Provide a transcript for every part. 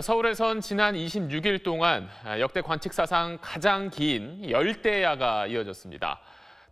서울에선 지난 26일 동안 역대 관측사상 가장 긴 열대야가 이어졌습니다.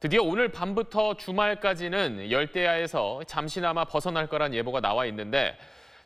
드디어 오늘 밤부터 주말까지는 열대야에서 잠시나마 벗어날 거란 예보가 나와 있는데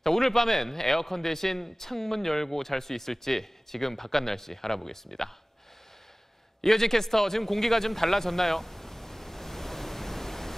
오늘 밤엔 에어컨 대신 창문 열고 잘 수 있을지 지금 바깥 날씨 알아보겠습니다. 이어진 캐스터, 지금 공기가 좀 달라졌나요?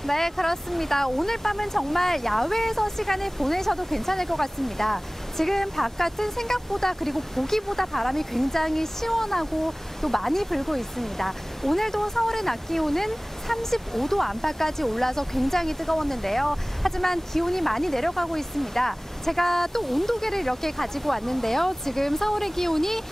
네, 그렇습니다. 오늘 밤은 정말 야외에서 시간을 보내셔도 괜찮을 것 같습니다. 지금 바깥은 생각보다 그리고 보기보다 바람이 굉장히 시원하고 또 많이 불고 있습니다. 오늘도 서울의 낮 기온은 35도 안팎까지 올라서 굉장히 뜨거웠는데요. 하지만 기온이 많이 내려가고 있습니다. 제가 또 온도계를 이렇게 가지고 왔는데요. 지금 서울의 기온이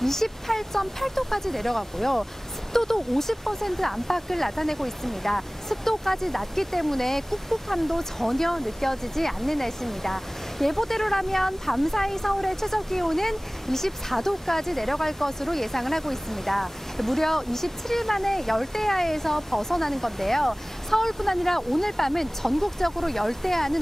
28.8도까지 내려가고요. 습도도 50% 안팎을 나타내고 있습니다. 습도까지 낮기 때문에 꿉꿉함도 전혀 느껴지지 않는 날씨입니다. 예보대로라면 밤사이 서울의 최저 기온은 24도까지 내려갈 것으로 예상을 하고 있습니다. 무려 27일 만에 열대야에서 벗어나는 건데요. 서울뿐 아니라 오늘 밤은 전국적으로 열대야는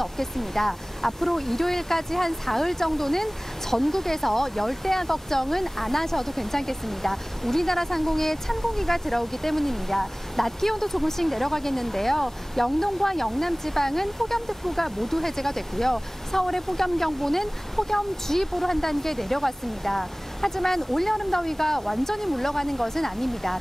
없겠습니다. 앞으로 일요일까지 한 사흘 정도는 전국에서 열대야 걱정은 안 하셔도 괜찮겠습니다. 우리나라 상공에 찬 공기가 들어오기 때문입니다. 낮 기온도 조금씩 내려가겠는데요. 영동과 영남 지방은 폭염특보가 모두 해제가 됐고요. 서울의 폭염경보는 폭염주의보로 한 단계 내려갔습니다. 하지만 올여름 더위가 완전히 물러가는 것은 아닙니다.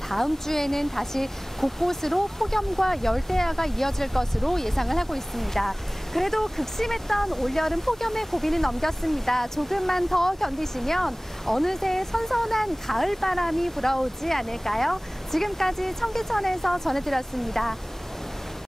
다음 주에는 다시 곳곳으로 폭염과 열대야가 이어질 것으로 예상을 하고 있습니다. 그래도 극심했던 올여름 폭염의 고비는 넘겼습니다. 조금만 더 견디시면 어느새 선선한 가을 바람이 불어오지 않을까요? 지금까지 청계천에서 전해드렸습니다.